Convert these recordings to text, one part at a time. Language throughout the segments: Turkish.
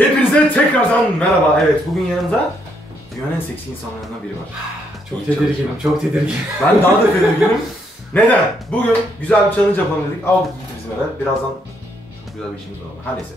Hepinize tekrardan merhaba. Evet bugün yanımda dünyanın en seksi insanlarından biri var. Çok İyi tedirginim, çalışma. çok tedirgin. Ben daha da tedirginim. Neden? Bugün güzel bir challenge yapalım dedik. Aldık gitti bizim eve. Birazdan güzel bir işimiz var ama. Her neyse.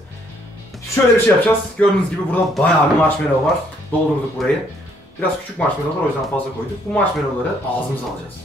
Şöyle bir şey yapacağız. Gördüğünüz gibi burada bayağı bir marshmallow var. Doldurduk burayı. Biraz küçük marshmallowlar o yüzden fazla koyduk. Bu marshmallowları ağzımıza alacağız.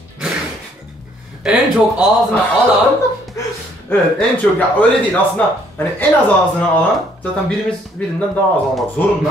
En çok ağzına alan Evet en çok ya öyle değil aslında hani en az ağzına alan zaten birimiz birinden daha az almak zorunda.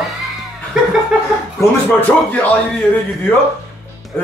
Konuşma çok ayrı yere gidiyor. Ee,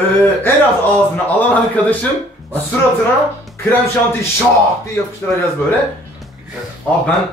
en az ağzına alan arkadaşın suratına krem şanti şak diye yapıştıracağız böyle. Evet, Abi ben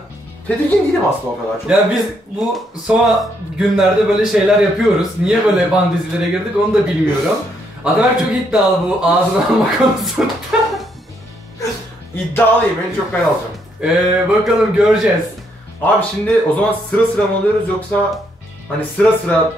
tedirgin değilim aslında o kadar çok. Ya biz bu son günlerde böyle şeyler yapıyoruz. Niye böyle fantezilere girdik onu da bilmiyorum. Ataberk çok iddialı bu ağzına alma konusunda. İddialıyım en çok ben alacağım. Ee, bakalım göreceğiz. Abi şimdi o zaman sıra sıra mı alıyoruz yoksa hani sıra sıra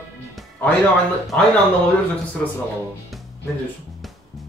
aynı aynı, aynı anda mı alıyoruz yoksa sıra sıra mı alalım? Ne diyorsun?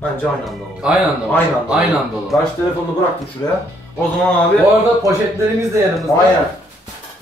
Bence aynı anda alalım. Aynı anda mı? Aynı anda. Aynı anda olalım. Ben şu telefonu bıraktım şuraya. O zaman abi... Bu arada poşetlerimiz de yanımızda. Aynen.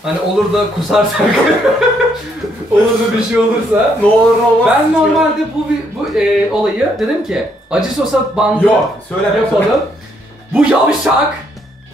Hani olur da kusarsak. olur da bir şey olursa. Ne olur ne olmaz. Ben normalde bu bu e, olayı dedim ki acı sosa bandı Yok, söyleme. yapalım. Bu yavşak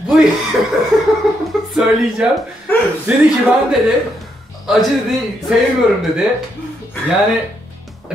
bu söyleyeceğim. Dedi ki ben dedi acı dedi sevmiyorum dedi. Yani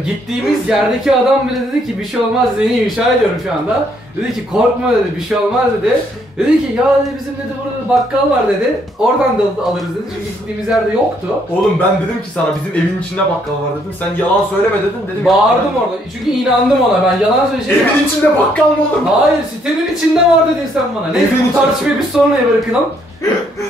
gittiğimiz yerdeki adam bile dedi ki bir şey olmaz seni inşa ediyorum şu anda. Dedi ki korkma dedi bir şey olmaz dedi. Dedi ki ya dedi bizim dedi burada bakkal var dedi. Oradan da alırız dedi çünkü gittiğimiz yerde yoktu. Oğlum ben dedim ki sana bizim evin içinde bakkal var dedim. Sen yalan söyleme dedin. Dedim Bağırdım orada çünkü inandım ona ben yalan söyleyeceğim. Evin içinde bakkal mı olur? Hayır sitenin içinde var dedin sen bana. Neyse Evin bu tartışmayı biz sonraya bırakalım.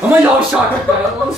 Ama yavşak. Yani onu-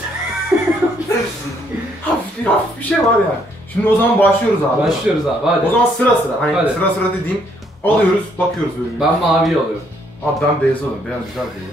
hafif, bir, hafif bir şey var ya. Şimdi o zaman başlıyoruz abi. Başlıyoruz abi hadi. O zaman sıra sıra. Hani Hadi. sıra sıra dediğim alıyoruz, bakıyoruz böyle. Ben maviyi alıyorum. Abi ben beyaz alayım. Beyaz güzel değil.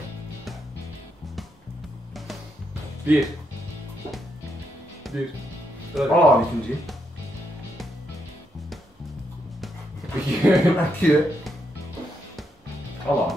Bir. Bir. Bırak. Al abi ikinciyi. İki. Al abi.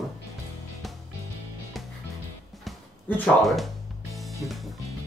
Üç abi. Üç.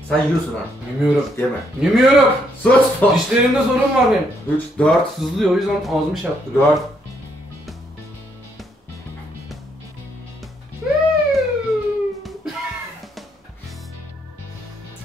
Sen yiyorsun ha. Yemiyorum. Yeme. Yemiyorum. Sus. Dişlerimde sorun var benim. Üç, dört, Sızlıyor o yüzden ağzımı şey yaptırıyor. dört.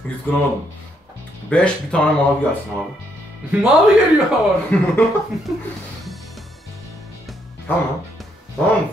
Yutkunamadım. Beş, bir tane mavi gelsin abi. Mavi geliyor orada. Tamam. Tamam mı?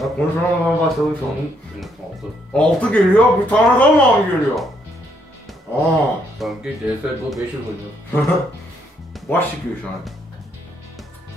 Ya konuşmamadan başladım şu an. Oldu. Altı geliyor, bir tane daha mavi geliyor. Aa, Sanki CSGO 500 oynuyor. baş çıkıyor şu an.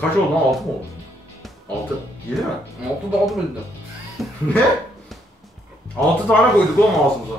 Kaç oldu lan? Altı mı oldu? Altı. Yedi mi? Altı da aldım elinden. ne? Altı tane koyduk oğlum ağzımıza.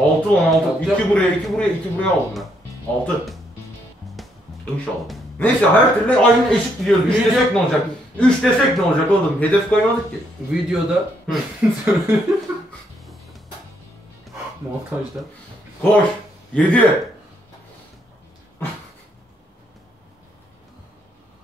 Altı lan altı. Altı. İki buraya, iki buraya, iki buraya aldım ben. Altı. İnşallah. Neyse her türlü aynı eşit gidiyoruz. Üç Video- desek ne olacak? Üç desek ne olacak oğlum? Hedef koymadık ki. Videoda montajda Koş. Yedi.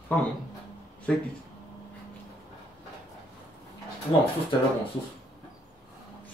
tamam. Sekiz. Ulan sus telefon sus.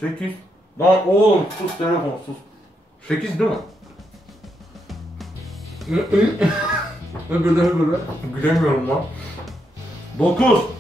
Sekiz. Lan oğlum sus telefon sus. Sekiz değil mi? öbürde öbürde Gülemiyorum lan. Dokuz.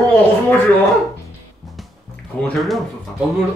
Ağzım acıyor lan. Konuşabiliyor musun sen? öbürde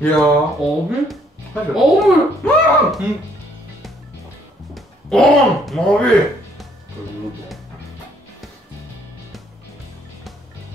Ya. abi Hadi. abi On. Mavi.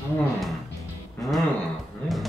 Hmm. Hmm. Hmm.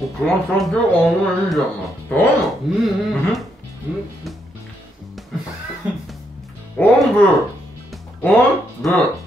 Bu kıran sanki ağzına yiyeceğim ben. Tamam mı? Hı hı. On bir. On bir.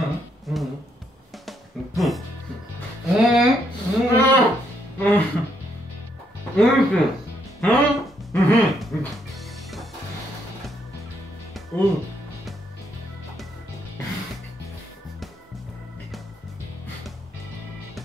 Hı. Hı. Hı. Hı. Hı. Hı. Hı. Hı.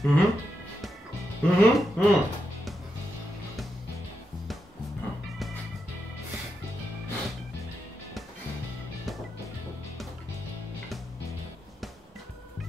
Hı. Hı hı. Hı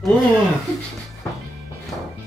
Mmm.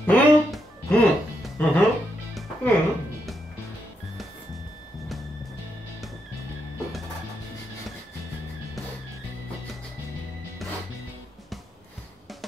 Mmm. Mmm. Mmm. Mmm.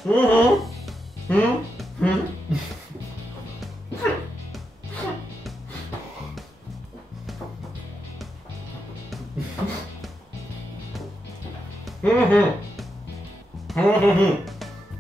Mm-hmm. Mm-hmm.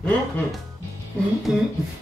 mm-hmm mm-hmm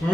Bu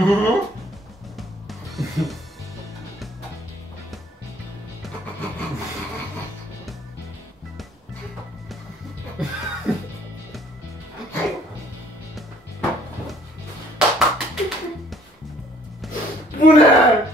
ne?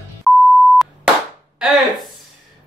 Evet.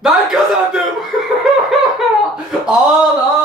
Ben kazandım. ağla.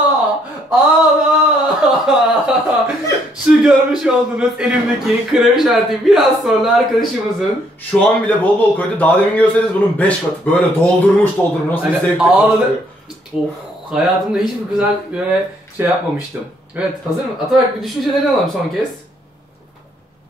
Şu görmüş olduğunuz elimdeki krem işareti biraz sonra arkadaşımızın Şu an bile bol bol koydu. Daha demin görseydiniz bunun 5 katı. Böyle doldurmuş doldurmuş. Nasıl bir Hani zevkle ağladı. karıştırıyor. Of hayatımda hiçbir güzel böyle şey yapmamıştım. Evet hazır mı? Ataberk bir düşüncelerini alalım son kez.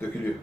Dökülüyor.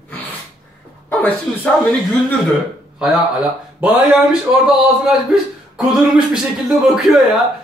Ama şimdi sen beni güldürdün. Hala hala. Bana gelmiş orada ağzını açmış kudurmuş bir şekilde bakıyor ya.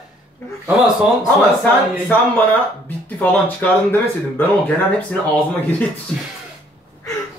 Ama son son Ama sen saniye- sen bana bitti falan çıkardın demeseydin ben o gelen hepsini ağzıma geri yetişecektim.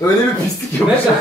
Öyle bir pislik yok. ne kadar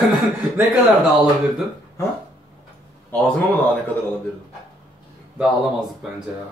ne kadar daha alabilirdin? Ha? Ağzıma mı daha ne kadar alabilirdim? Daha alamazdık bence ya.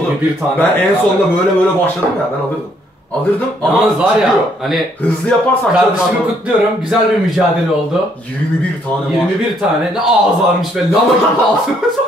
Oğlum bir tane. ben en sonunda böyle böyle başladım ya ben alırdım. Alırdım ama Yalnız var ya çıkıyor. hani Hızlı yaparsan çok kardeşimi kutluyorum. Güzel bir mücadele oldu. 21 tane var. 21 tane ne ağız varmış be lama gibi ağzımız var.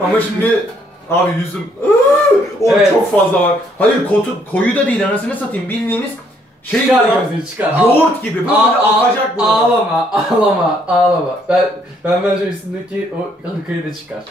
Ama şimdi abi yüzüm o Evet. çok fazla var. Hayır kotu, koyu da değil anasını satayım bildiğiniz şey çıkar gibi lan, gözünü çıkar. Yoğurt gibi böyle Aa, aa, akacak bu. Ağlama, ağlama, ağlama. Ben ben bence üstündeki o hırkayı da çıkar.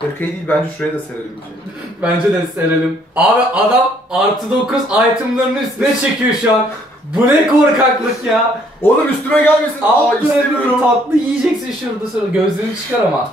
Hırkayı değil bence şuraya da serelim. Bence de serelim. Abi adam artı 9 itemlarını üstüne çekiyor şu an. Bu ne korkaklık ya. Oğlum üstüme gelmesin. Aa Alt bir istemiyorum. tatlı yiyeceksin şurada sonra. Gözlerini çıkar ama.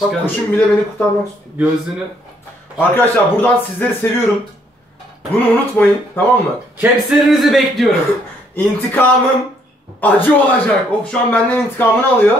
Bak kuşum bile beni kurtarmak istiyor. Gözünü. Arkadaşlar buradan sizleri seviyorum. Bunu unutmayın tamam mı? Kepslerinizi bekliyorum. İntikamım acı olacak. O şu an benden intikamını alıyor.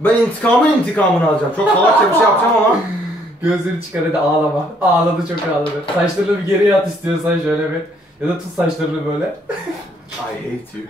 Ben intikamın intikamını alacağım. Çok salakça bir şey yapacağım ama. Gözleri çıkar hadi ağlama. Ağladı çok ağladı. Saçlarını bir geriye at istiyorsan şöyle bir. Ya da tut saçlarını böyle. I hate you.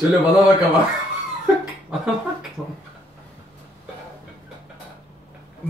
Şöyle bana bak ama. bana bak.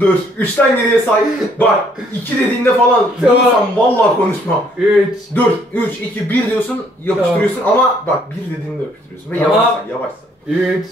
Dur. Üçten geriye say. Bak. iki dediğinde falan Tamam. durursam vallahi konuşmam. 3. Dur. 3, 2, 1 diyorsun yapıştırıyorsun ama bak bir dediğinde yapıştırıyorsun. Ve Tamam. yavaş say, yavaş say. 3.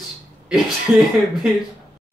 2. 1.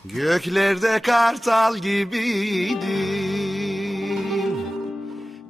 Göklerde kartal gibiydim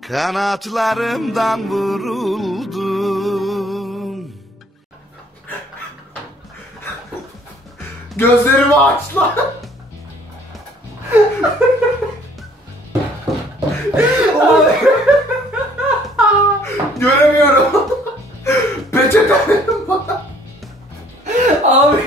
Kanatlarımdan vuruldum Gözlerimi aç lan. Göremiyorum. Peçetelerim var. Abi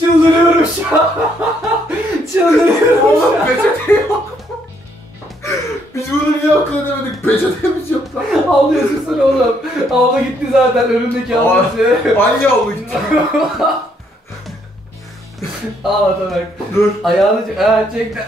çıldırıyorum şu an. çıldırıyorum Oğlum şu an. peçete yok. Biz bunu niye akıl edemedik? Peçete mi yaptı? Havlu yaşasana oğlum. Havlu gitti zaten önümdeki havlu. Şey. Hangi havlu gitti? Ağla bak. Dur. Ayağını çek. Ha çek de.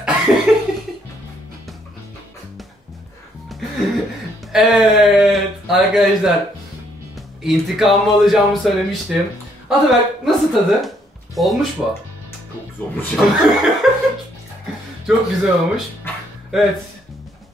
evet arkadaşlar. İntikamımı alacağımı söylemiştim. Ataberk nasıl tadı? Olmuş mu? Çok güzel olmuş Çok güzel olmuş. Evet.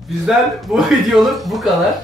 Bizden bu videoluk bu kadar.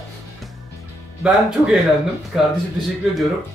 Ben çok eğlendim. Kardeşim teşekkür ediyorum.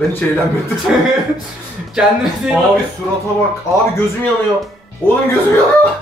Ben hiç eğlenmedim. Kendinize iyi Abi bakın. surata bak. Abi gözüm yanıyor. Oğlum gözüm yanıyor.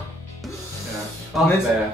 Ah Neyse. be.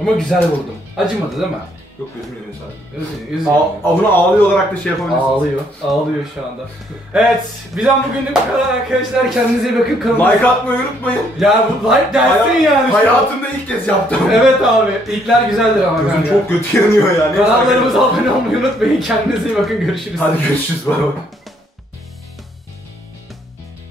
Ama güzel vurdum. Acımadı değil mi? Yok gözüm yanıyor sadece. Üzülüyor, üzülüyor. Ağ, avına ağlıyor olarak da şey yapabilirsin. Ağlıyor. Ağlıyor şu anda. Evet. Bizden bugünlük bu kadar arkadaşlar. Kendinize iyi bakın. Kanalımıza... Like atmayı unutmayın. Ya bu like gelsin Hayat- yani. Hayatımda ilk kez yaptım. Evet abi. İlkler güzeldir ama Gözüm kanka. çok kötü yanıyor yani. Kanallarımıza abone olmayı unutmayın. Kendinize iyi bakın. Görüşürüz. Hadi görüşürüz bay bay.